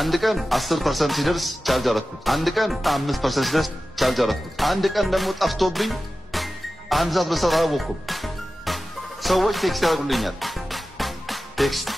አንድ ቀን 10 percent ሲደርስ ቻርጅ አረኩት። አንድ ቀን 5 percent ሲደርስ ቻርጅ አረኩት። አንድ ቀን ደግሞ ጠፍቶብኝ አንድ ሰዓት በሰዓት አላወቅኩም። ሰዎች text ያደርጉልኛል። text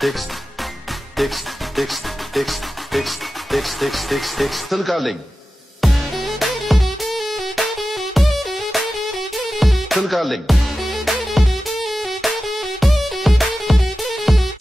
text text text text text text text text text ስልክ አለኝ ስልክ አለኝ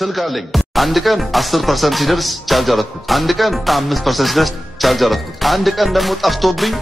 ስልክ አለኝ። አንድ ቀን 10 percent ሲደርስ ቻርጅ አረኩት። አንድ ቀን 5 percent ሲደርስ ቻርጅ አረኩት። አንድ ቀን ደግሞ ጠፍቶብኝ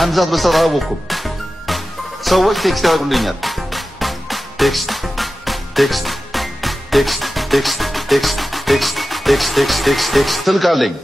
አንድ ሰዓት በሰዓት አላወቅኩም። ሰዎች text ያደርጉልኛል። text text text text text text text text text text ስልክ አለኝ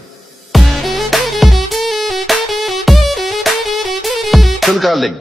ስልክ አለኝ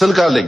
ስልክ አለኝ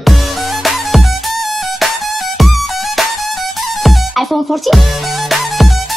14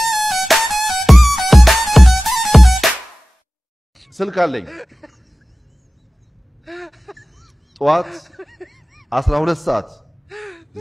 ስልክ አለኝ። ጠዋት 12 ሰዓት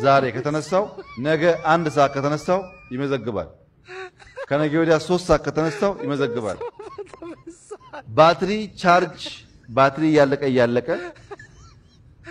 ዛሬ ከተነሳው ነገ አንድ ሰዓት ከተነሳው ይመዘግባል። ከነገ ወዲያ 3 ሰዓት ከተነሳው ይመዘግባል። ባትሪ ቻርጅ ባትሪ እያለቀ እያለቀ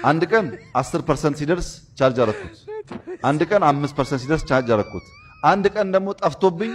አንድ ቀን 10% ሲደርስ ቻርጅ አረኩት። አንድ ቀን 5% ሲደርስ ቻርጅ አረኩት። አንድ ቀን ደግሞ ጠፍቶብኝ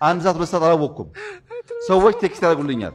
አንድ ሰዓት ሁለት ሰዓት አላወቅኩም። ሰዎች text ያደርጉልኛል።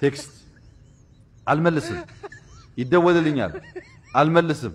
text አልመልስም። ይደወልልኛል፣ አልመልስም።